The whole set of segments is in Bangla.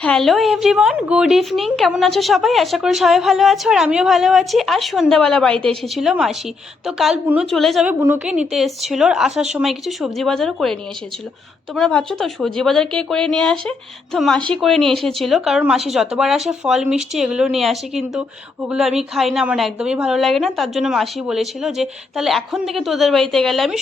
হ্যালো এভরিওয়ান গুড ইভিনিং কেমন আছো সবাই? আশা করি সবাই ভালো আছো আর আমিও ভালো আছি। আর সন্ধ্যাবেলা বাড়িতে এসেছিল মাসি। তো কাল বুনু চলে যাবে, বুনুকে নিতে এসেছিল আর আসার সময় কিছু সবজি বাজারও করে নিয়ে এসেছিল। তোমরা ভাবছ তো সবজি বাজার কে করে নিয়ে আসে? তো মাসি করে নিয়ে এসেছিল, কারণ মাসি যতবার আসে ফল, মিষ্টি এগুলো নিয়ে আসে, কিন্তু ওগুলো আমি খাই না, আমার একদমই ভালো লাগে না। তার জন্য মাসি বলেছিল যে, তাহলে এখন থেকে তোদের বাড়িতে গেলে আমি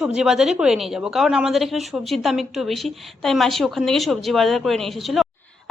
সবজি বাজারই করে নিয়ে যাব, কারণ আমাদের এখানে সবজির দাম একটু বেশি। তাই মাসি ওখান থেকে সবজি বাজার করে নিয়ে এসেছিল।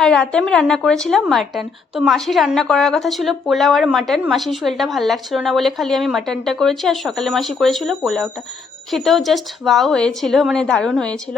আর রাতে আমি রান্না করেছিলাম মাটন। তো মাসি রান্না করার কথা ছিল পোলাও আর মাটন। মাসির শরীরটা ভালো লাগছিল না বলে খালি আমি মাটনটা করেছি আর সকালে মাসি করেছিল পোলাওটা। খেতেও জাস্ট ওয়াও হয়েছিল মানে দারুণ হয়েছিল।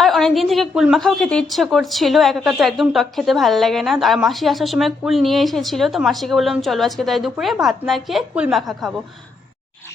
আর অনেক দিন থেকে কুল মাখাও খেতে ইচ্ছে করছিল একা তো একদম টক খেতে ভালো লাগে না। আর মাসি আসার সময় কুল নিয়ে এসেছিল, তো মাসিকে বললাম, চলো আজকে তাই দুপুরে ভাত না খেয়ে কুল মাখা খাব।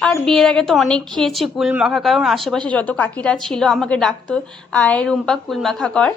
আর বিয়ের আগে তো অনেক খেয়েছি কুল মাখা, কারণ আশেপাশে যত কাকিরা ছিল আমাকে ডাকতো, আয় রুম্পা, কুল মাখা কর।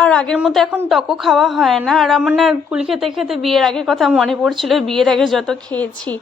আর আগের মতো এখন টকও খাওয়া হয় না। আর আমার না কুল খেতে খেতে বিয়ের আগের কথা মনে পড়ছিল বিয়ের আগে যত খেয়েছি।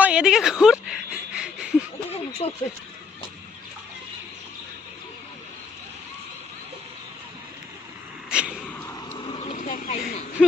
ও এদিকে ঘুর।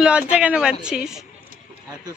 লজ্জা কেন পাচ্ছিস?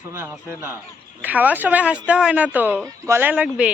সময় হাসে না। খাওয়ার সময় হাসতে হয় না তো গলায় লাগবে।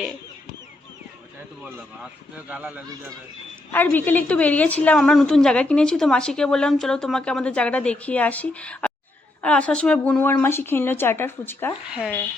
ওটাই তো বললাম হাসতে গালা লেগে যাবে। আর বিকেলে একটু বেরিয়েছিলাম আমরা নতুন জায়গা কিনেছি তো মাসিকে বললাম চলো তোমাকে আমাদের জায়গাটা দেখিয়ে আসি। আর- আসার সময় বুনু আর মাসি কিনলো চাটার ফুচকা। হ্যাঁ।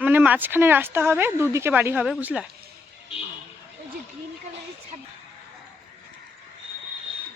মানে মাঝখানে রাস্তা হবে দুদিকে বাড়ি হবে বুঝলা?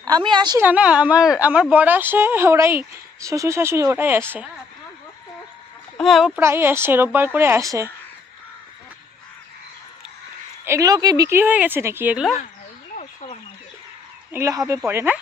আমি আসি না না আমার আমার বর আসে ওরাই শ্বশুর শাশুড়ি ওরাই আসে। হ্যাঁ ও প্রায়ই আসে রোববার করে আসে। এগুলো কি বিক্রি হয়ে গেছে নাকি এগুলো? এগুলো হবে পরে না?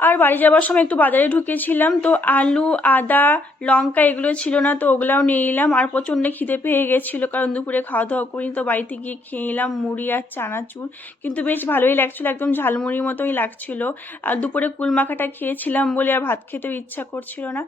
আর বাড়ি যাওয়ার সময় একটু বাজারে ঢুকেছিলাম তো আলু আদা লঙ্কা এগুলো ছিল না তো ওগুলাও নিয়ে নিলাম। আর প্রচণ্ড খিদে পেয়ে গেছিল কারণ দুপুরে খাওয়া দাওয়া করিনি তো বাড়িতে গিয়ে খেয়ে নিলাম মুড়ি আর চানাচুর। কিন্তু বেশ ভালোই লাগছিল একদম ঝালমুড়ির মতোই লাগছিল। আর দুপুরে কুল মাখাটা খেয়েছিলাম বলে আর ভাত খেতেও ইচ্ছা করছিল না।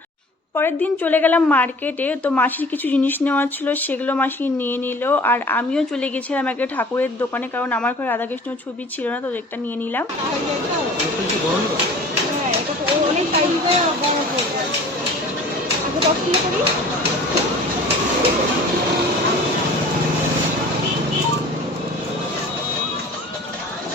পরের দিন চলে গেলাম মার্কেটে, তো মাসির কিছু জিনিস নেওয়ার ছিল, সেগুলো মাসি নিয়ে নিল। আর আমিও চলে গেছিলাম একটা ঠাকুরের দোকানে, কারণ আমার ঘরে রাধাকৃষ্ণ ছবি ছিল না, তো একটা নিয়ে নিলাম।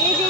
এই যে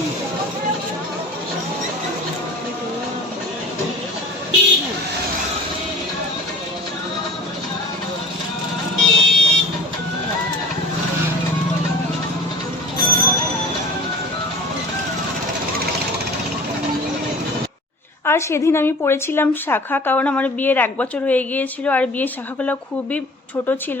আর সেদিন আমি পড়েছিলাম শাখা, কারণ আমার বিয়ের এক বছর হয়ে গিয়েছিল, আর বিয়ের শাখাগুলো খুবই ছোট ছিল।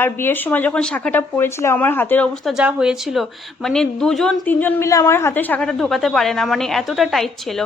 আর বিয়ের সময় যখন শাখাটা পড়েছিলাম, আমার হাতের অবস্থা যা হয়েছিল মানে দুজন, তিনজন মিলে আমার হাতে শাখাটা ঢোকাতে পারে না মানে এতটা টাইট ছিল।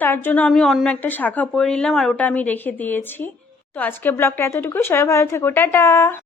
তার জন্য আমি অন্য একটা শাখা পরে নিলাম, আর ওটা আমি রেখে দিয়েছি। তো আজকে ব্লগটা এতটুকুই, সবাই ভালো থেকো, টাটা!